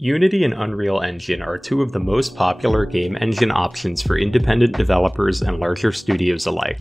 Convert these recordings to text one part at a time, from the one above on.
Unity and Unreal Engine are two of the most popular game engine options for independent developers and larger studios alike.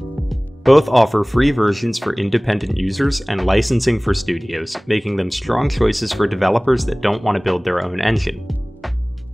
Both offer free versions for independent users and licensing for studios, making them strong choices for developers that don't want to build their own engine.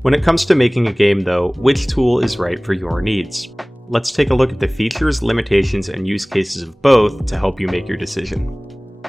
When it comes to making a game though, which tool is right for your needs? Let's take a look at the features, limitations, and use cases of both to help you make your decision.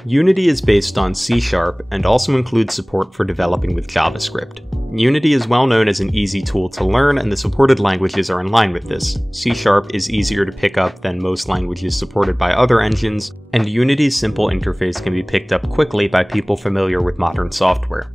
Unity is based on C Sharp and also includes support for developing with JavaScript. Unity is well known as an easy tool to learn and the supported languages are in line with this. C Sharp is easier to pick up than most languages supported by other engines, and Unity's simple interface can be picked up quickly by people familiar with modern software.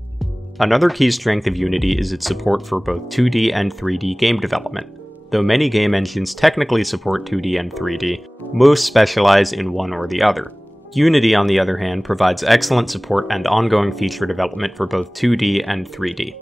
Another key strength of Unity is its support for both 2D and 3D game development. Though many game engines technically support 2D and 3D, most specialize in one or the other. Unity, on the other hand, provides excellent support and ongoing feature development for both 2D and 3D.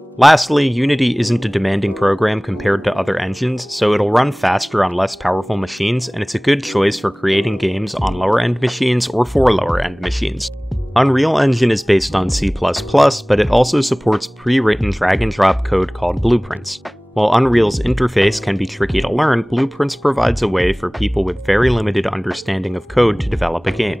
Lastly, Unity isn't a demanding program compared to other engines, so it'll run faster on less powerful machines, and it's a good choice for creating games on lower end machines or for lower end machines. Unreal Engine is based on C++, but it also supports pre-written drag and drop code called blueprints. While Unreal's interface can be tricky to learn, Blueprints provides a way for people with very limited understanding of code to develop a game.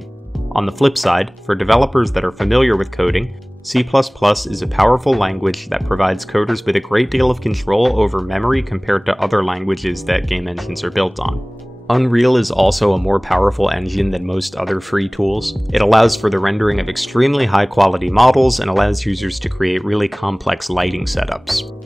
On the flip side, for developers that are familiar with coding, C++ is a powerful language that provides coders with a great deal of control over memory compared to other languages that game engines are built on. Unreal is also a more powerful engine than most other free tools. It allows for the rendering of extremely high quality models and allows users to create really complex lighting setups.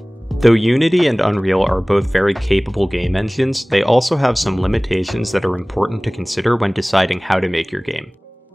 Though Unity and Unreal are both very capable game engines, they also have some limitations that are important to consider when deciding how to make your game.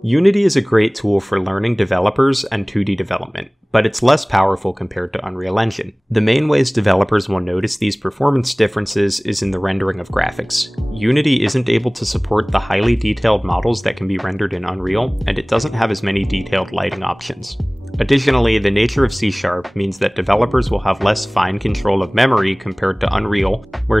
Unity is a great tool for learning developers and 2D development, but it's less powerful compared to Unreal Engine. The main ways developers will notice these performance differences is in the rendering of graphics. Unity isn't able to support the highly detailed models that can be rendered in Unreal, and it doesn't have as many detailed lighting options. Additionally, the nature of C Sharp means that developers will have less fine control of memory compared to Unreal, where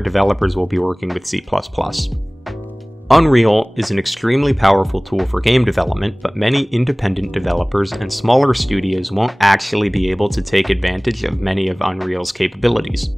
developers will be working with C++. Unreal is an extremely powerful tool for game development, but many independent developers and smaller studios won't actually be able to take advantage of many of Unreal's capabilities.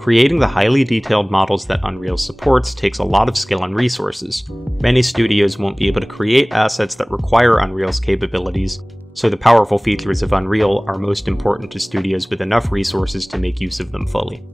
Creating the highly detailed models that Unreal supports takes a lot of skill and resources. Many studios won't be able to create assets that require Unreal's capabilities, so the powerful features of Unreal are most important to studios with enough resources to make use of them fully.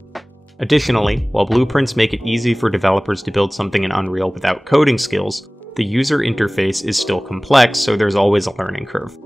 Additionally, while blueprints make it easy for developers to build something in Unreal without coding skills, the user interface is still complex, so there's always a learning curve.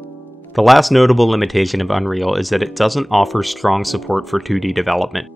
The last notable limitation of Unreal is that it doesn't offer strong support for 2D development.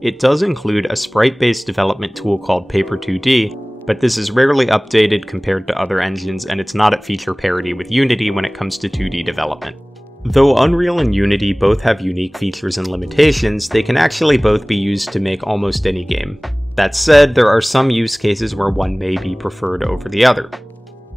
It does include a sprite-based development tool called Paper2D, but this is rarely updated compared to other engines and it's not at feature parity with Unity when it comes to 2D development. Though Unreal and Unity both have unique features and limitations, they can actually both be used to make almost any game. That said, there are some use cases where one may be preferred over the other.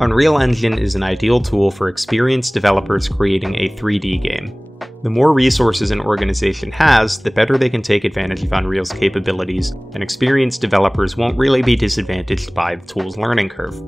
Unreal Engine is an ideal tool for experienced developers creating a 3D game. The more resources an organization has, the better they can take advantage of Unreal's capabilities, and experienced developers won't really be disadvantaged by the tool's learning curve.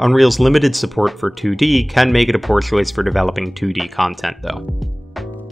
Unreal's limited support for 2D can make it a poor choice for developing 2D content, though.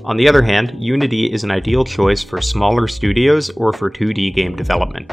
On the other hand, Unity is an ideal choice for smaller studios or for 2D game development.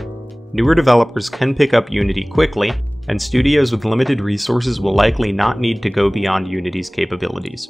Newer developers can pick up Unity quickly, and studios with limited resources will likely not need to go beyond Unity's capabilities.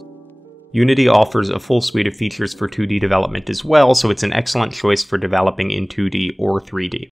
Unity offers a full suite of features for 2D development as well, so it's an excellent choice for developing in 2D or 3D.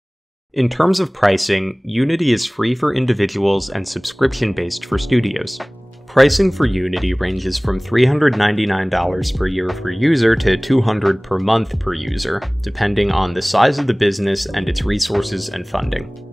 In terms of pricing, Unity is free for individuals and subscription based for studios. Pricing for Unity ranges from $399 per year per user to 200 per month per user, depending on the size of the business and its resources and funding.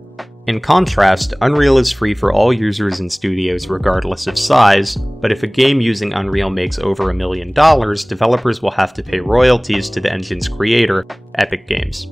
In contrast, Unreal is free for all users and studios regardless of size, but if a game using Unreal makes over a million dollars, developers will have to pay royalties to the engine's creator, Epic Games.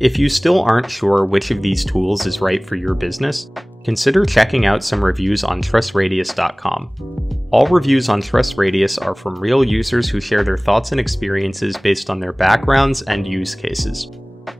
If you still aren't sure which of these tools is right for your business, consider checking out some reviews on TrustRadius.com. All reviews on TrustRadius are from real users who share their thoughts and experiences based on their backgrounds and use cases.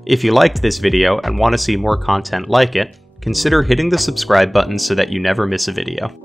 If you liked this video and want to see more content like it, consider hitting the subscribe button so that you never miss a video.